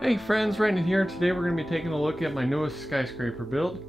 Hey friends, Brandon here. Today we're going to be taking a look at my newest skyscraper build.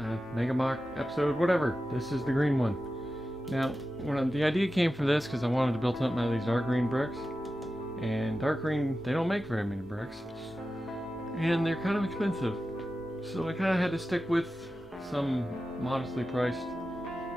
Uh, Mega MOC episode, whatever. This is the green one. Now, when I, the idea came for this because I wanted to build something out of these dark green bricks. And dark green, they don't make very many bricks. And they're kind of expensive. So I kind of had to stick with some modestly priced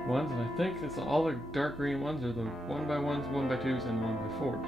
ones. And I think it's all the dark green ones are the one by ones, one by twos, and one by fours.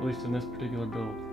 At least in this particular build.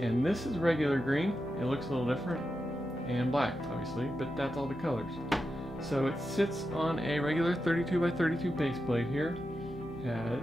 And this is regular green. It looks a little different. And black, obviously, but that's all the colors. So it sits on a regular 32 by 32 base plate here. Has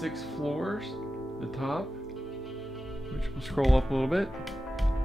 six floors. The top, which we'll scroll up a little bit,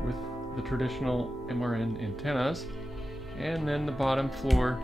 with the traditional MRN antennas. And then the bottom floor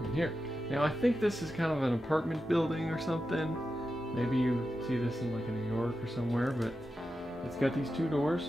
right here. Now I think this is kind of an apartment building or something. Maybe you see this in like New York or somewhere, but it's got these two doors.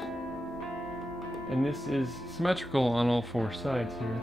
And this is symmetrical on all four sides here.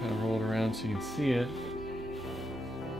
Kind of roll it around so you can see it.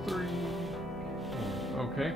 Three. Okay.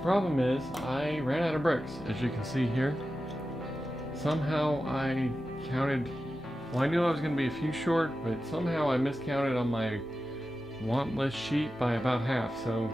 Problem is, I ran out of bricks, as you can see here. Somehow I counted, well I knew I was going to be a few short, but somehow I miscounted on my want list sheet by about half. So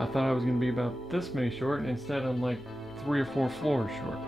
I thought I was going to be about this many short, and instead I'm like three or four floors short.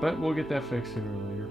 But we'll get that fixed sooner or later.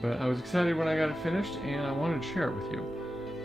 But I was excited when I got it finished, and I wanted to share it with you.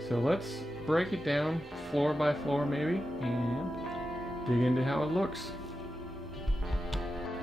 So let's break it down floor by floor maybe, and dig into how it looks.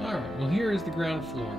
Alright, well here is the ground floor.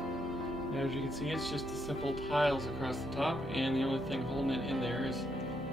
Now as you can see it's just the simple tiles across the top and the only thing holding it in there is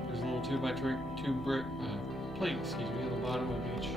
there's a little 2 by 2 brick uh, plate excuse me, on the bottom of each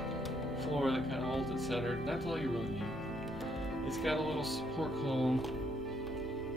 floor that kind of holds it centered. That's all you really need. It's got a little support column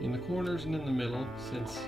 in the corners and in the middle since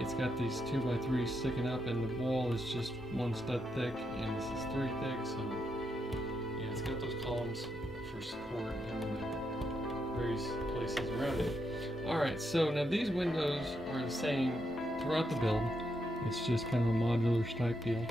it's got these 2 by 3s sticking up and the wall is just one stud thick and this is 3 thick so yeah it's got those columns for support in the various places around it. Alright so now these windows are the same throughout the build. It's just kind of a modular type deal.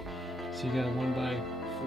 So you got a 1 by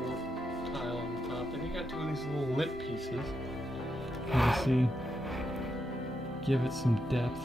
4 tile on top and you got two of these little lip pieces. You can see give it some depth.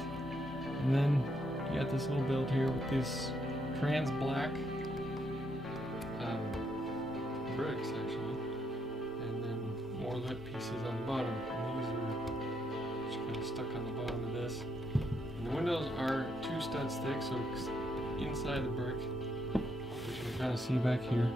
And then you got this little build here with these trans black um, bricks actually. And then more lip pieces on the bottom. And these are just kind of stuck on the bottom of this. And the windows are two studs thick so inside the brick which you can kind of see back here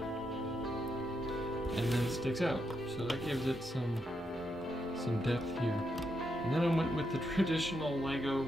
and then sticks out so that gives it some some depth here. And then I went with the traditional Lego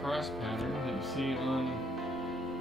cross pattern that you see on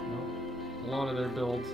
you know, a lot of their builds.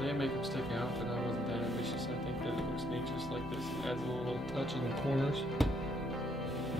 They make them stick out, but I wasn't that ambitious. I think that it looks neat just like this. It adds a little touch in the corners.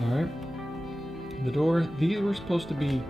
Alright. The door, these were supposed to be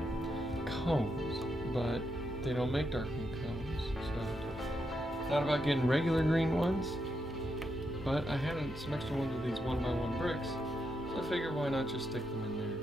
cones, but they don't make darkening cones. So, thought about getting regular green ones but I had some extra ones of these one by one bricks, so I figured why not just stick them in there.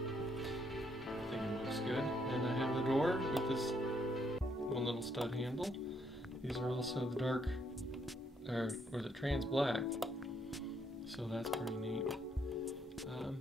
I think it looks good. And I have the door with this one little stud handle. These are also the dark, or was it trans black? So that's pretty neat. Um,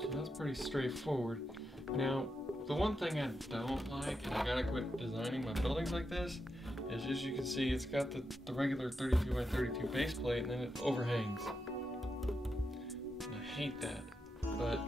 so that's pretty straightforward. Now, the one thing I don't like, and I gotta quit designing my buildings like this, is as you can see, it's got the, the regular 32 by 32 base plate and then it overhangs. And I hate that, but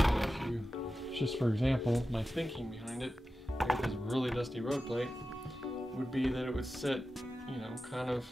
I mean, you, just for example, my thinking behind it, with this really dusty road plate, would be that it would sit, you know, kind of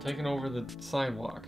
taking over the sidewalk.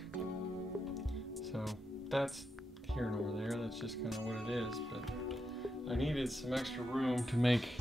So that's here and over there, that's just kind of what it is, but I needed some extra room to make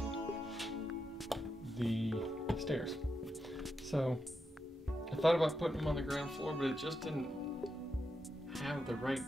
the stairs. So I thought about putting them on the ground floor, but it just didn't have the right,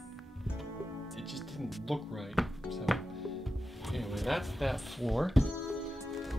it just didn't look right. So anyway, that's that floor.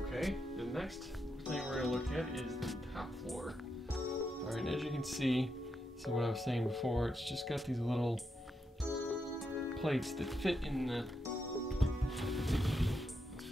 Okay, the next thing we're gonna look at is the top floor. All right, as you can see, so what I was saying before, it's just got these little plates that fit in the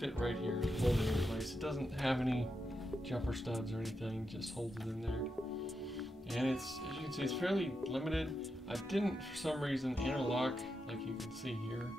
fit right here, hold it in place. It doesn't have any jumper studs or anything, just holds it in there. And it's, as you can see, it's fairly limited. I didn't, for some reason, interlock, like you can see here,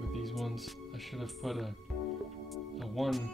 with these ones. I should have put a, a one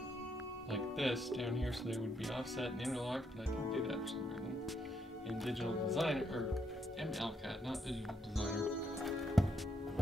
like this down here so they would be offset and interlocked, but I didn't do that for some reason. In Digital Designer, or MLCad, not Digital Designer.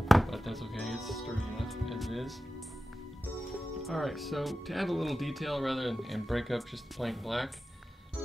But that's okay, it's sturdy enough as it is. Alright, so to add a little detail rather than and break up just the plain black,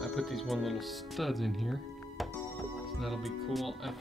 I put these one little studs in here. So that'll be cool. I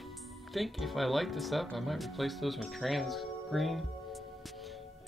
think if I light this up, I might replace those with trans green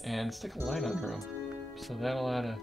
and stick a light under them. So that'll add a,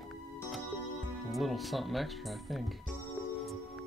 a little something extra, I think.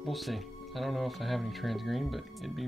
We'll see. I don't know if I have any trans green, but it'd be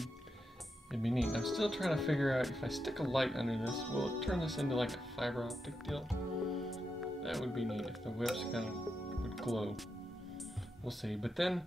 it'd be neat. I'm still trying to figure out if I stick a light under this, will it turn this into like a fiber optic deal? That would be neat if the whips kind of would glow. We'll see. But then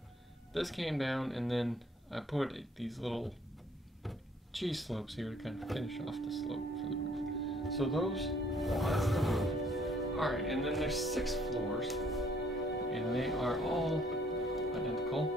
this came down and then I put these little cheese slopes here to kind of finish off the slope for the roof. So those, that's the roof. Alright, and then there's six floors and they are all identical.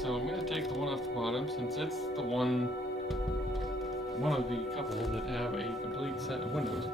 So I'm going to take the one off the bottom since it's the one, one of the couple that have a complete set of windows.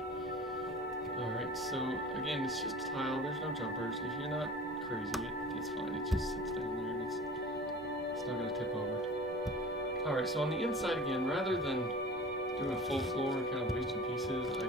Alright, so again, it's just tile, there's no jumpers. If you're not crazy, it, it's fine. It just sits down there and it's, it's not going to tip over. Alright, so on the inside again, rather than doing a full floor and kind of wasting pieces, I,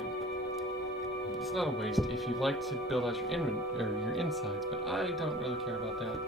it's not a waste if you like to build out your, in, or your insides, but I don't really care about that.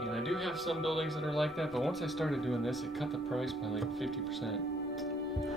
And I do have some buildings that are like that, but once I started doing this, it cut the price by like 50%.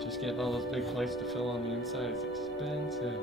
Just getting all those big plates to fill on the inside is expensive.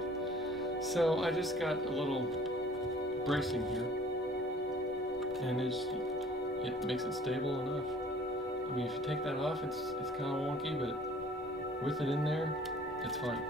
So I just got a little bracing here, and it makes it stable enough. I mean, if you take that off, it's it's kind of wonky, but with it in there, it's fine.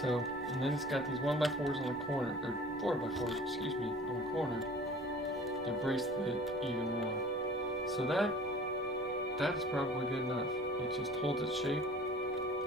So, and then it's got these one by fours on the corner, or four by fours, excuse me, on the corner that brace it even more. So that that is probably good enough. It just holds its shape,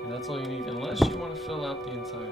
and that's all you need, unless you want to fill out the inside.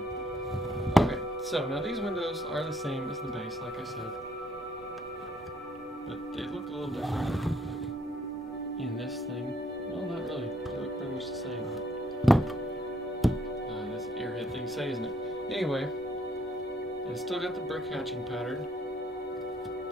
So now these windows are the same as the base, like I said. But they look a little different in this thing. Well, not really. They look pretty much the same. Uh, this airhead thing say, isn't it? Anyway, it's still got the brick hatching pattern,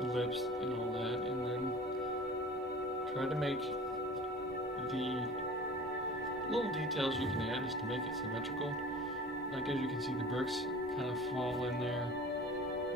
the lips and all that, and then try to make the little details you can add just to make it symmetrical. Like as you can see, the bricks kind of fall in there,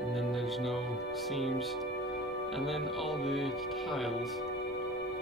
and then there's no seams, and then all the tiles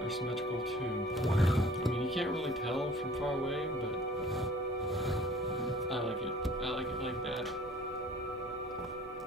are symmetrical too. I mean, you can't really tell from far away, but I like it. I like it like that.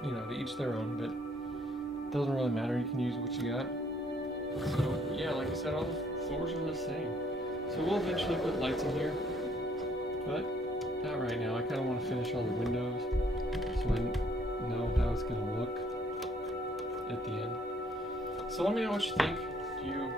You know, to each their own, but it doesn't really matter. You can use what you got. So, yeah, like I said, all the floors are the same. So we'll eventually put lights in here, but not right now. I kind of want to finish all the windows so I know how it's going to look at the end. So let me know what you think. Do you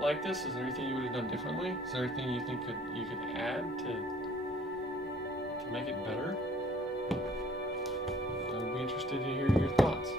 like this? Is there anything you would have done differently? Is there anything you think could you could add to to make it better? I would be interested to hear your thoughts.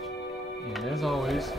And as always,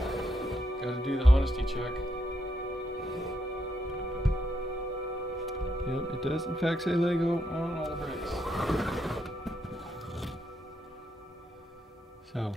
gotta do the honesty check. It does in fact say Lego on all the bricks. So,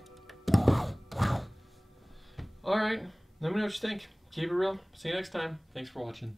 alright, let me know what you think. Keep it real. See you next time. Thanks for watching.